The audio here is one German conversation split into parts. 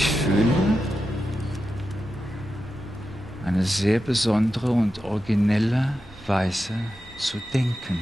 fühle eine sehr besondere und originelle Weise zu denken.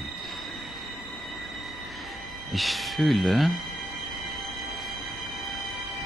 Ich fühle,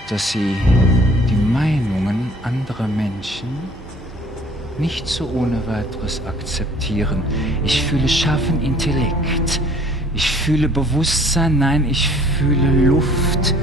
dass Sie die Meinungen anderer Menschen nicht so ohne weiteres akzeptieren. Ich fühle scharfen Intellekt. Ich fühle Bewusstsein. Nein, ich fühle Luft.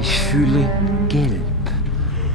Ich fühle Gelb.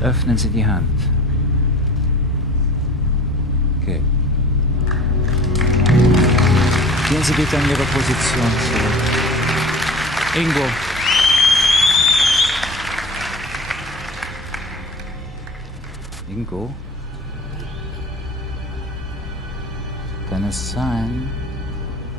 Öffnen Sie die Hand. Okay. Gehen Sie bitte an Ihre Position zurück. Ingo. Ingo? Kann es sein,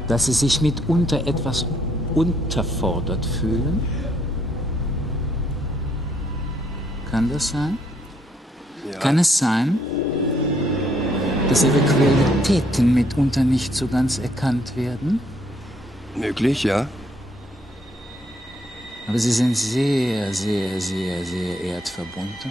dass Sie sich mitunter etwas unterfordert fühlen? Kann das sein? Ja. Kann es sein, dass Ihre Qualitäten mitunter nicht so ganz erkannt werden? Möglich, ja. Aber Sie sind sehr, sehr, sehr, sehr erdverbunden.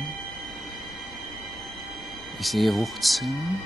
Ich sehe Wurzeln,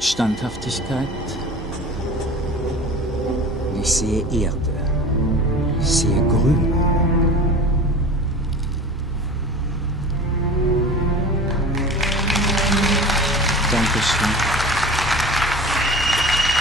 Standhaftigkeit. Ich sehe Erde. Ich sehe Grün.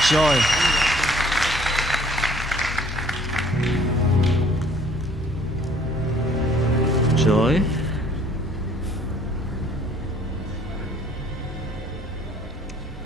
Joy. Joy?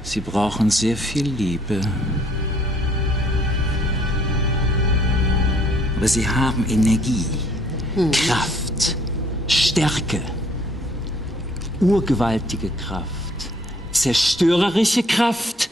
Sie brauchen sehr viel Liebe. Aber sie haben Energie, hm. Kraft, Stärke, urgewaltige Kraft zerstörerische Kraft,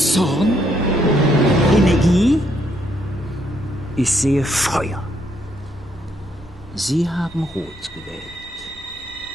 Zorn, Energie. Ich sehe Feuer. Sie haben Rot gewählt.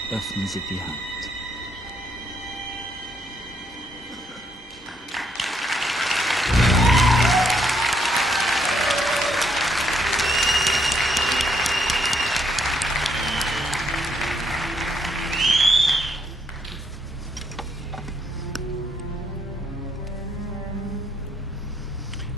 Öffnen Sie die Hand.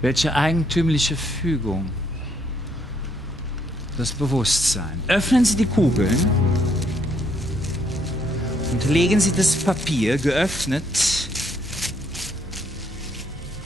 Welche eigentümliche Fügung. Das Bewusstsein. Öffnen Sie die Kugeln und legen Sie das Papier geöffnet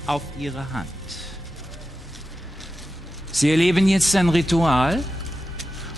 auf Ihre Hand. Sie erleben jetzt ein Ritual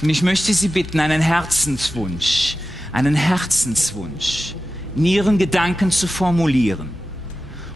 und ich möchte Sie bitten, einen Herzenswunsch, einen Herzenswunsch in Ihren Gedanken zu formulieren.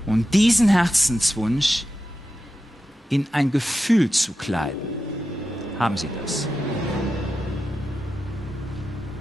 Und diesen Herzenswunsch in ein Gefühl zu kleiden. Haben Sie das?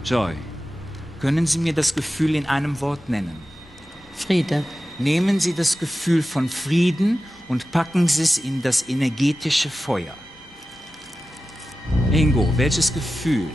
Joy, können Sie mir das Gefühl in einem Wort nennen? Friede. Nehmen Sie das Gefühl von Frieden und packen Sie es in das energetische Feuer. Ingo, welches Gefühl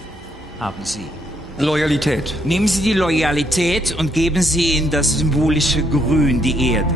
haben Sie? Loyalität. Nehmen Sie die Loyalität und geben Sie in das symbolische Grün, die Erde.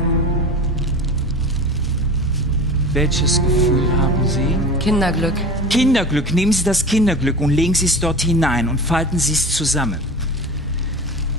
Welches Gefühl haben Sie? Kinderglück. Kinderglück. Nehmen Sie das Kinderglück und legen Sie es dort hinein und falten Sie es zusammen.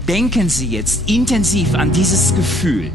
Denken Sie jetzt intensiv an dieses Gefühl.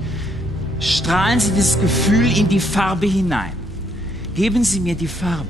Strahlen Sie dieses Gefühl in die Farbe hinein. Geben Sie mir die Farbe.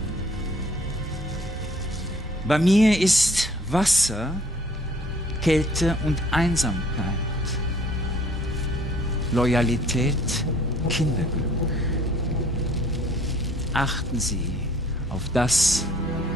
Bei mir ist Wasser, Kälte und Einsamkeit. Loyalität, Kinderglück achten Sie auf das,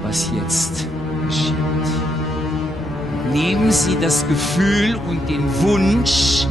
was jetzt geschieht. Nehmen Sie das Gefühl und den Wunsch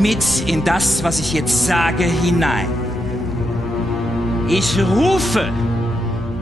mit in das, was ich jetzt sage, hinein. Ich rufe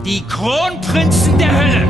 die Kronprinzen der Hölle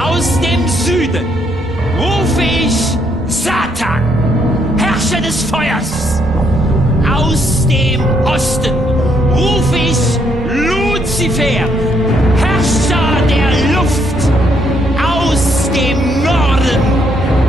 aus dem Süden. Rufe ich Satan, Herrscher des Feuers, aus dem Osten rufe ich Luzifer, Herrscher der Luft. Aus dem Norden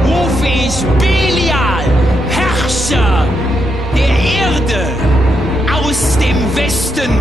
rufe ich Belial, Herrscher der Erde. Aus dem Westen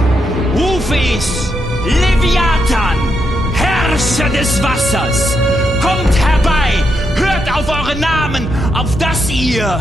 rufe ich Leviathan, Herrscher des Wassers, kommt herbei, hört auf eure Namen, auf dass ihr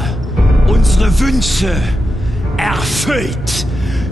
unsere Wünsche erfüllt.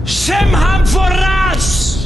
Shemham Vorash!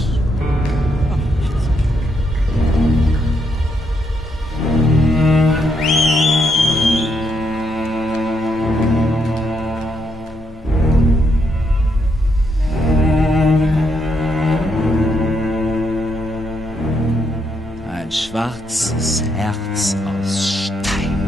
Ein schwarzes Herz aus Stein.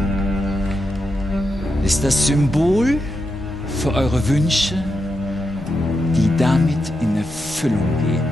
Ist das Symbol für eure Wünsche, die damit in Erfüllung gehen.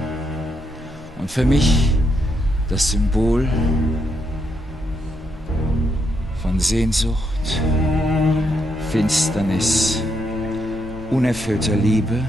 Und für mich das Symbol von Sehnsucht, Finsternis, unerfüllter Liebe.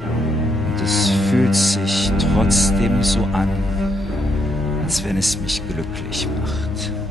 Und es fühlt sich trotzdem so an, als wenn es mich glücklich macht.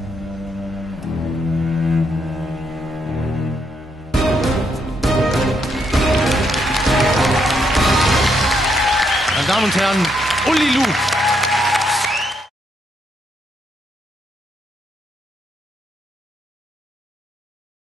Damen und Herren, Uli Luke.